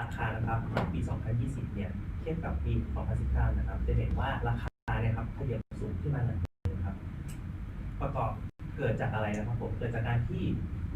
ราคานะครับของปี 2020 เนี่ยเทียบกับปี 2019 นะครับ จะเห็นว่าราคาเนี่ยครับขยับสูงขึ้นมาหน่อยนึงครับ ประกอบเกิดจากอะไรนะครับผม เกิดจากการที่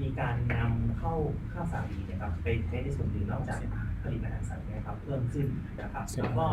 มีการนำเข้าข้าวสาลีเนะครับไปใช้ในส่วนอื่นนอกจากผลิตอาหารสัตว์นะครับเพิ่มขึ้นนะครับแล้วก็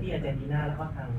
ที่อาร์เจนตินาแล้วก็ทาง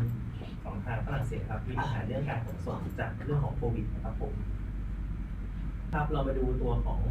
ของทางฝรั่งเศสครับมีปัญหาเรื่องการขนส่งจากเรื่องของโควิดนะครับผมครับเรามาดูตัวของ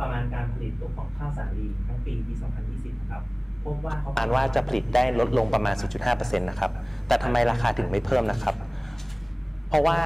ประมาณการผลิตตัวของข้าวสาลีทั้งปีปี 2020 นะครับพบว่าเขาประมาณว่าจะผลิตได้ลดลงประมาณ 0.5%นะครับ แต่ทำไมราคาถึงไม่เพิ่มนะครับ เพราะว่า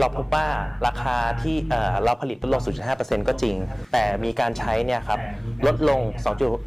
เราพบว่าราคาที่เราผลิตลดลง 0.5%ก็จริง แต่มีการใช้เนี่ยครับลดลง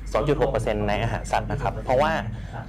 2.6%ในอาหารสัตว์นะครับ เพราะว่า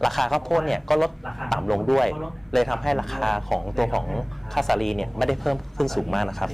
ราคาข้าวโพดเนี่ยก็ลดต่ำลงด้วย เลยทำให้ราคาของตัวของข้าวสาลีเนี่ยไม่ได้เพิ่มขึ้นสูงมากนะครับ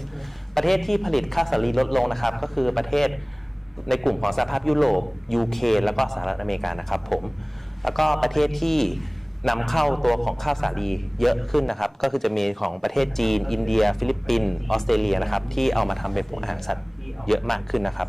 ประเทศที่ผลิตข้าวสาลีลดลงนะครับ ก็คือประเทศในกลุ่มของสหภาพยุโรปยูเคแล้วก็สหรัฐอเมริกานะครับผม แล้วก็ประเทศที่ นำเข้าตัวของข้าวสาลีเยอะขึ้นนะครับ ก็คือจะมีของประเทศจีน อินเดีย ฟิลิปปินส์ออสเตรเลียนะครับที่เอามาทำเป็นพวกอาหารสัตว์เยอะมากขึ้นนะครับ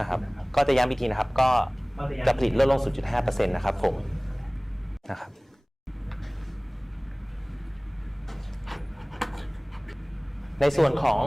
นะครับก็จะย้ำอีกทีนะครับก็จะผลิตลดลง 0.5%นะครับผมนะครับในส่วนของ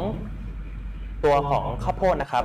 ตัวของข้าวโพดนะครับ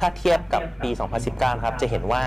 ถ้าเทียบกับปี 2019นะครับ จะเห็นว่า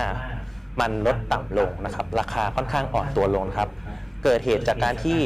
มันลดต่ำลงนะครับ ราคาค่อนข้างอ่อนตัวลงนะครับ เกิดเหตุจากการที่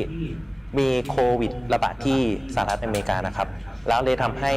มีโควิดระบาดที่สหรัฐอเมริกานะครับ แล้วเลยทำให้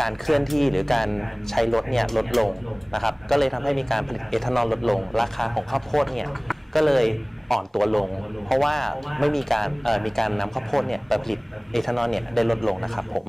การเคลื่อนที่หรือการใช้รถเนี่ยลดลงนะครับ ก็เลยทำให้มีการผลิตเอทานอลลดลง ราคาของข้าวโพดเนี่ยก็เลยอ่อนตัวลง เพราะว่าไม่มีการเอ่อมีการนำข้าวโพดเนี่ยไปผลิตเอทานอลเนี่ยได้ลดลงนะครับผม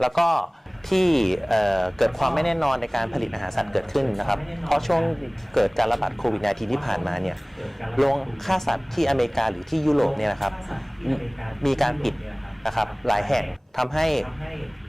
แล้วก็ ที่เกิดความไม่แน่นอนในการผลิตอาหารสัตว์เกิดขึ้นนะครับ เพราะช่วงเกิดการระบาดโควิด -19 ที่ผ่านมาเนี่ยโรงฆ่าสัตว์ที่อเมริกาหรือที่ยุโรปเนี่ยนะครับ มีการปิดนะครับหลายแห่งทำให้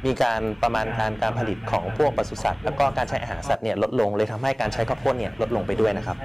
มีการประมาณการการผลิตของพวกปศุสัตว์ แล้วก็การใช้อาหารสัตว์เนี่ยลดลงเลยทำให้การใช้ข้าวโพดเนี่ยลดลงไปด้วยนะครับ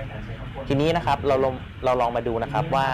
ทีนี้นะครับเราลองเราลองมาดูนะครับว่า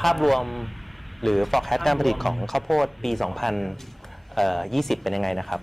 ภาพรวมหรือ forecast การผลิตของข้าวโพดปี 2020 เป็นยังไงนะครับเอ่อ20เป็นไงนะครับ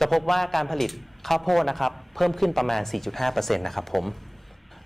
จะพบว่าการผลิตข้าวโพดนะครับ เพิ่มขึ้นประมาณ 4.5%นะครับผม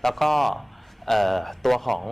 แล้วก็ตัวของ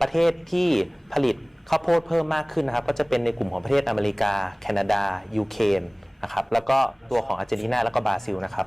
ประเทศที่ผลิตข้าวโพดเพิ่มมากขึ้นนะครับ ก็จะเป็นในกลุ่มของประเทศอเมริกา แคนาดา ยูเครนนะครับ แล้วก็ตัวของอาร์เจนตินาแล้วก็บราซิลนะครับ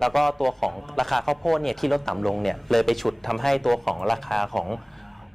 แล้วก็ตัวของราคาข้าวโพดเนี่ยที่ลดต่ำลงเนี่ยเลยไปฉุดทำให้ตัวของราคาของ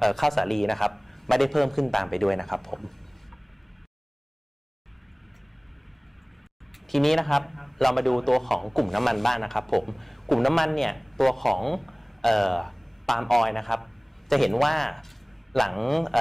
ออข้าวสาลีนะครับไม่ได้เพิ่มขึ้นตามไปด้วยนะครับผม ทีนี้นะครับเรามาดูตัวของกลุ่มน้ำมันบ้างนะครับผมกลุ่มน้ำมันเนี่ยตัวของปาล์มออยนะครับ จะเห็นว่าหลังเ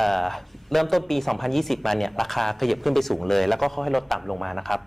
เริ่มต้นปี 2020 มาเนี่ยราคาขยับขึ้นไปสูงเลย แล้วก็ค่อยๆลดต่ำลงมานะครับ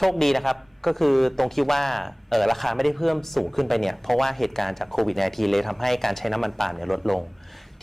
โชคดีนะครับ ก็คือตรงที่ว่าเออราคาไม่ได้เพิ่มสูงขึ้นไปเนี่ย เพราะว่าเหตุการณ์จากโควิด -19 เลยทำให้การใช้น้ำมันปาล์มเนี่ยลดลง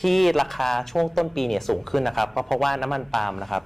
ที่ราคาช่วงต้นปีเนี่ยสูงขึ้นนะครับก็เพราะว่าน้ำมันปาล์มนะครับ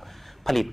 ผลิต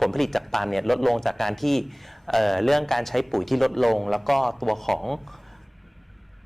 ผลผลิตจากปาล์มเนี่ยลดลงจากการที่เอ่เรื่องการใช้ปุ๋ยที่ลดลง แล้วก็ตัวของ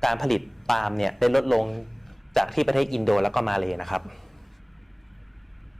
การผลิตปาล์มเนี่ยได้ลดลงจากที่ประเทศอินโดแล้วก็มาเลยนะครับ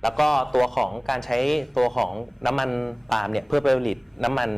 แล้วก็ตัวของการใช้ตัวของน้ำมันปาล์มเนี่ยเพื่อไปผลิตน้ำมัน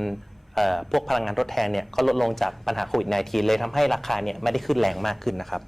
พวกพลังงานทดแทนเนี่ยก็ลดลงจากปัญหาโควิด -19 เลยทำให้ราคาเนี่ยไม่ได้ขึ้นแรงมากขึ้นนะครับ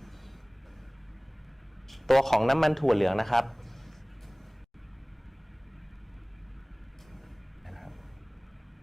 ตัวของน้ำมันถั่วเหลืองนะครับ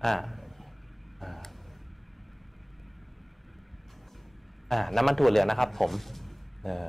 อ่าอ่าน้ำมันถั่วเหลืองนะครับ ผมเออ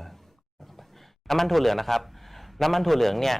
น้ำมันถั่วเหลืองนะครับ น้ำมันถั่วเหลืองเนี่ย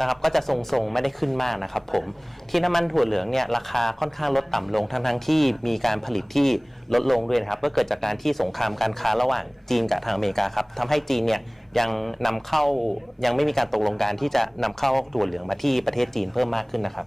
นะครับก็จะทรงๆไม่ได้ขึ้นมากนะครับผมที่น้ำมันถั่วเหลืองเนี่ยราคาค่อนข้างลดต่ำลงทั้งทั้งๆที่มีการผลิตที่ลดลงด้วยนะครับก็เกิดจากการที่สงครามการค้าระหว่างจีนกับทางอเมริกาครับทำให้จีนเนี่ยยังนำเข้ายังไม่มีการตกลงการที่จะนำเข้าถั่วเหลืองมาที่ประเทศจีนเพิ่มมากขึ้นนะครับ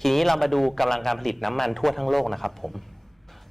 ทีนี้เรามาดูกำลังการผลิตน้ำมันทั่วทั้งโลกนะครับผม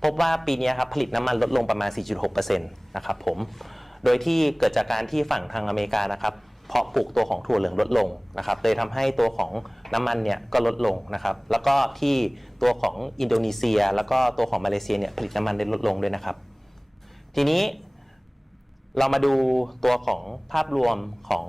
พบว่าปีนี้ครับผลิตน้ำมันลดลงประมาณ 4.6%นะครับผมโดยที่เกิดจากการที่ฝั่งทางอเมริกานะครับ เพาะปลูกตัวของถั่วเหลืองลดลงนะครับเลยทำให้ตัวของน้ำมันเนี่ยก็ลดลงนะครับแล้วก็ที่ตัวของอินโดนีเซีย แล้วก็ตัวของมาเลเซียเนี่ยผลิตน้ำมันได้ลดลงด้วยนะครับ ทีนี้เรามาดูตัวของภาพรวมของ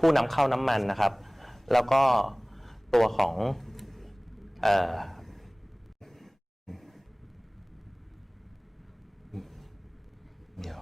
ผู้นำเข้าน้ำมันนะครับ แล้วก็ตัวของ เอ่อเดี๋ยว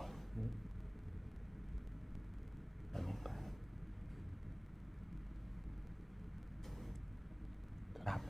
ครับ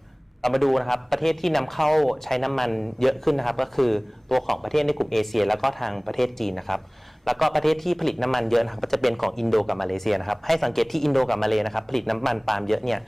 เรามาดูนะครับประเทศที่นำเข้าใช้น้ำมันเยอะขึ้นนะครับ ก็คือตัวของประเทศในกลุ่มเอเชีย แล้วก็ทางประเทศจีนนะครับ แล้วก็ประเทศที่ผลิตน้ำมันเยอะนะครับก็จะเป็นของอินโดกับมาเลเซียนะครับให้สังเกตที่อินโดกับมาเลนะครับผลิตน้ำมันปาล์มเยอะเนี่ย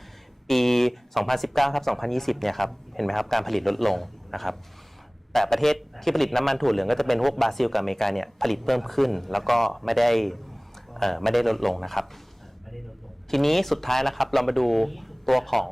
ปี 2019ครับ2020เนี่ยครับเห็นไหมครับการผลิตลดลงนะครับแต่ประเทศที่ผลิตน้ำมันถั่วเหลืองก็จะเป็นพวกบราซิลกับอเมริกาเนี่ยผลิตเพิ่มขึ้น แล้วก็ไม่ได้ไม่ได้ลดลงนะครับ ทีนี้สุดท้ายนะครับเรามาดูตัวของ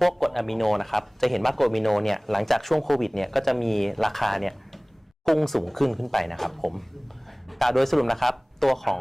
พวกกรดอะมิโนนะครับ จะเห็นว่ากรดอะมิโนเนี่ยหลังจากช่วงโควิดเนี่ยก็จะมีราคาเนี่ยพุ่งสูงขึ้นขึ้นไปนะครับผมกล่าวโดยสรุปนะครับ ตัวของ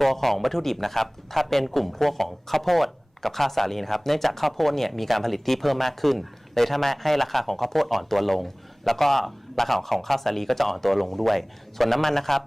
ตัวของวัตถุดิบนะครับ ถ้าเป็นกลุ่มพวกของข้าวโพดกับข้าวสาลีนะครับ เนื่องจากข้าวโพดเนี่ยมีการผลิตที่เพิ่มมากขึ้น เลยถ้ามาให้ราคาของข้าวโพดอ่อนตัวลง แล้วก็ราคาของข้าวสาลีก็จะอ่อนตัวลงด้วย ส่วนน้ำมันนะครับ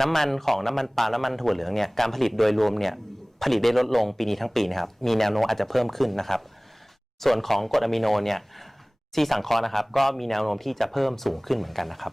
น้ำมันของน้ำมันปาล์มน้ำมันถั่วเหลืองเนี่ยการผลิตโดยรวมเนี่ย ผลิตได้ลดลงปีนี้ทั้งปีนะครับ มีแนวโน้มอาจจะเพิ่มขึ้นนะครับ ส่วนของกรดอะมิโนเนี่ยที่สังเคราะห์นะครับ ก็มีแนวโน้มที่จะเพิ่มสูงขึ้นเหมือนกันนะครับ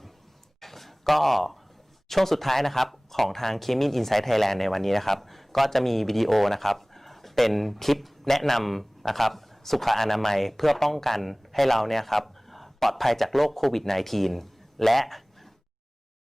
ก็ช่วงสุดท้ายนะครับของทาง k e m i n Insight Thailand ในวันนี้นะครับ ก็จะมีวิดีโอนะครับ เป็นคลิปแนะนำนะครับ สุขอนามัยเพื่อป้องกันให้เราเนี่ยครับปลอดภัยจากโรคโควิด -19 และ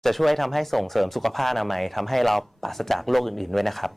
จะช่วยทำให้ส่งเสริมสุขภาพอนามัยทำให้เราปราศจากโรคอื่นๆด้วยนะครับ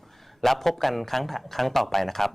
แล้วพบกันครั้งครั้งต่อไปนะครับ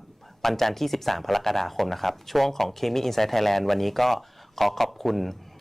วันจันทร์ที่ 13 กรกฎาคมนะครับ ช่วงของ k e m i Insight Thailand วันนี้ก็ขอขอบคุณ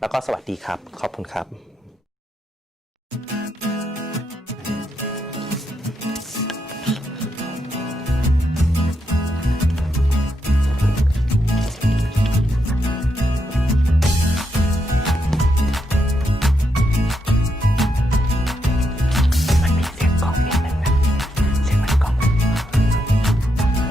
แล้วก็สวัสดีครับ ขอบคุณครับ